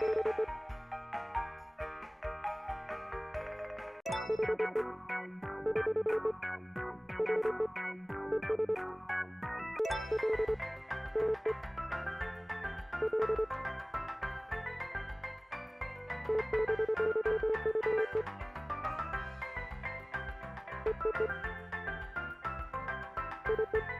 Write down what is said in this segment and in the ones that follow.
you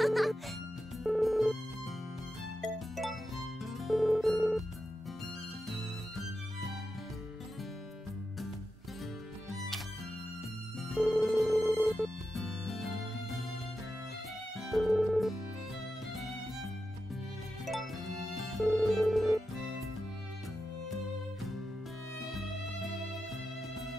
ハハハ!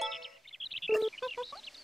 Ha ha ha!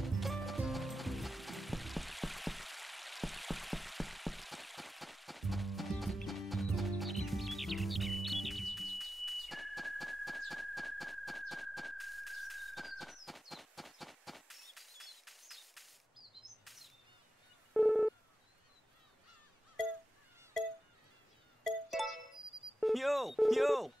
비 오.